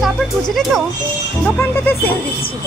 তারপর বুঝলি তো? দোকানটাতে সেল দিচ্ছিল।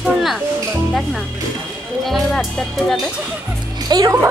শোন না দেখ না ভাত যাবে। এইরকম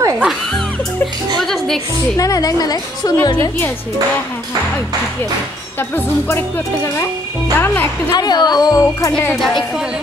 ও জাস্ট দেখছে। না না দেখ না দেখ সুন্দর হ্যাঁ। ঠিকই আছে। হ্যাঁ হ্যাঁ হ্যাঁ ঠিকই আছে। তারপর জুম করে একটু একটা জায়গায়। দাঁড়া না একটা আরে জায়গায় ও দাঁড়া। ও, ওখানে একটু দাঁড়া, একটু দাঁড়া।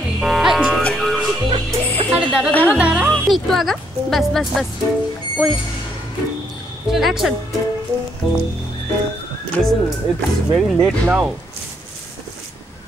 আই, আরে দাঁড়া দাঁড়া। দাঁড়া একটু আগা। বাস বাস বাস। ওই action listen it's very late now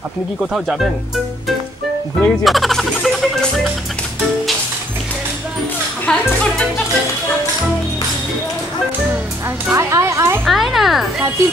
আপনি কি কোথাও যাবেন? ভুলে গেছি।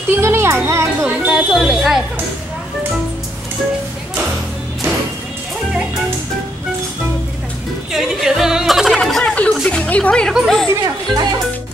তিনজনেই আয় হ্যাঁ একদম। হ্যাঁ চলবে আয়। এইভাবে এরকম লুক দিবি না।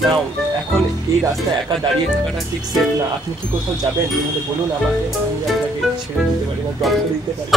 নাও এখন এই রাস্তায় একা দাঁড়িয়ে থাকাটা ঠিক সেফ না। আপনি কি কোথাও যাবেন? তাহলে বলুন আমাকে। আমি আপনাকে ছেড়ে দিতে পারি না ড্রপ করে দিতে পারি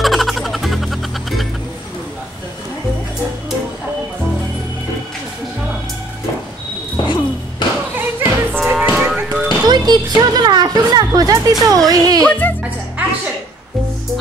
কিচ্ছু হতো না আসুক না খোঁজাতি তো ওই আচ্ছা অ্যাকশন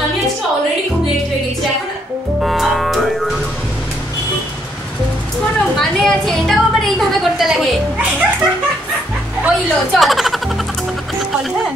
আমি আজকে অলরেডি খুব লেট হয়ে গেছি এখন কোনো মানে আছে এটাও আবার এইভাবে করতে লাগে ওইলো চল হ্যাঁ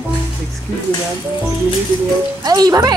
এইভাবে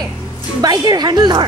বাইকের হ্যান্ডেল ধর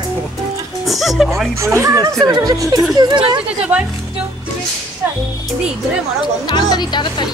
তাড়াতাড়ি তাড়াতাড়ি।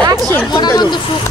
অ্যাকশন মরা বন্ধ শুক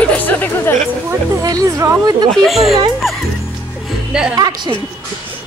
এটার সাথে খোঁজাচ্ছে what the hell is wrong with the people man action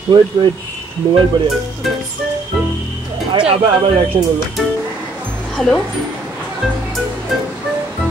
wait wait mobile পড়ে যাবে আবার আবার অ্যাকশন হলো হ্যালো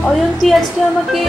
অয়ন তুই আজকে আমাকে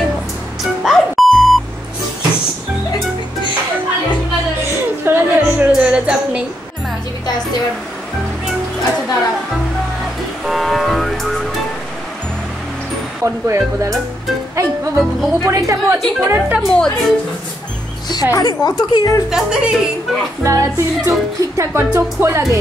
যাবে যাবে। চাপ নেই। জীবিতা আসতে এবার আচ্ছা দাঁড়া। অন করে রাখব দাঁড়া। এই ব- ব- ব- উপরেরটা মোচ উপরেরটা মোচ হ্যাঁ। আরে অত কি তাড়াতাড়ি? দাঁড়া তুই চোখ ঠিকঠাক কর চোখ খোল আগে।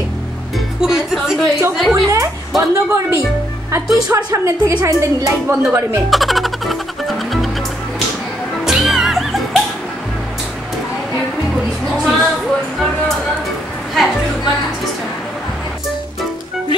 চোখ খুললে বন্ধ করবি। আর তুই সর সামনের থেকে সাইন দেনি লাইট বন্ধ করে মেয়ে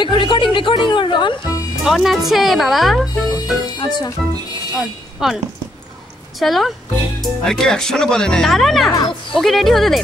রেকর্ডিং রেকর্ডিং অন অন আছে বাবা। আচ্ছা অন অন চলো। আর কেউ একশনও বলে না দাঁড়া না। ওকে রেডি হতে দে।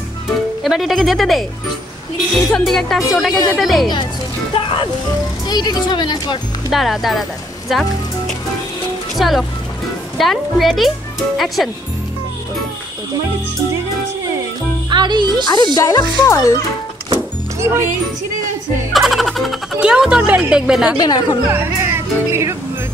এবার এটাকে যেতে দে। পিছন থেকে একটা আসছে ওটাকে যেতে দে। এইটা কিছু হবে না কর। দাঁড়া দাঁড়া দাঁড়া। যাক। চলো। ডান রেডি অ্যাকশন আরে আরে ডায়লগ বল। কেউ তোর বেল্ট দেখবে না। দেখবে না এখন।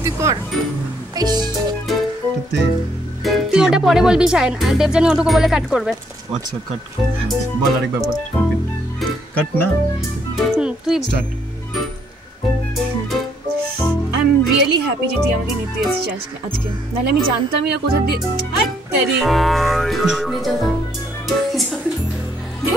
তুই কর তুই ওটা পরে বলবি শায়ন আর দেবজানি ওটুকু বলে কাট করবে। আচ্ছা কাট বল আরেক ব্যাপার। কাট না? হুম তুই start I am really happy যে তুই আমাকে নিতে এসেছিস আজকে আজকে। নাহলে আমি জানতামই না কোথা দিয়ে আই তেরি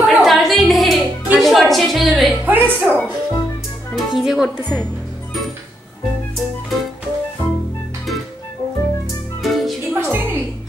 আরে তাড়াতাড়ি নে। কি শর্ট শেষ হয়ে যাবে। হয়েছে কি যে করতেছে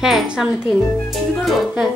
হ্যাঁ সামনে থেকে হ্যাঁ।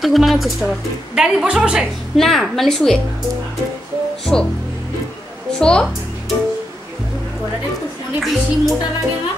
তুই ঘুমানোর চেষ্টা কর। দাঁড়িয়ে বসে বসে। না মানে শুয়ে। শো। শো। গলাটা একটু ফোনে বেশি মোটা লাগে না?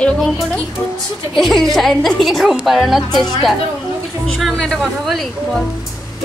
এরকম করে? কি হচ্ছে সায়নদাকে ঘুম পাড়ানোর চেষ্টা। শোন আমি একটা কথা বলি? বল।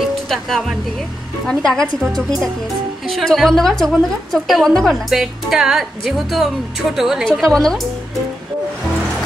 একটু টাকা আমার দিকে। আমি তাকাচ্ছি তোর চোখেই তাকিয়েছি। শোন চোখ। বন্ধ কর চোখ বন্ধ কর চোখটা বন্ধ কর না। পেটটা যেহেতু ছোট চোখটা বন্ধ কর।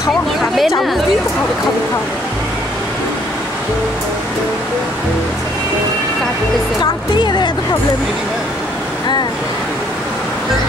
খাওয়া খাবে না। খাবে খাবে খাবে। কাটতেই এদের এত প্রবলেম হ্যাঁ।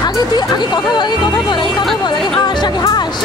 আগে তুই আগে কথা বল আগে কথা বল আগে কথা বল আগে হাস আগে হাস।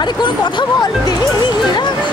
আরে কোনো কথা বল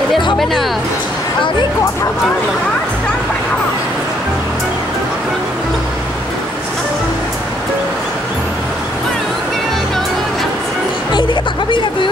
এদের হবে না। আরে কথা বল এইদিকে তাকাবি না তুই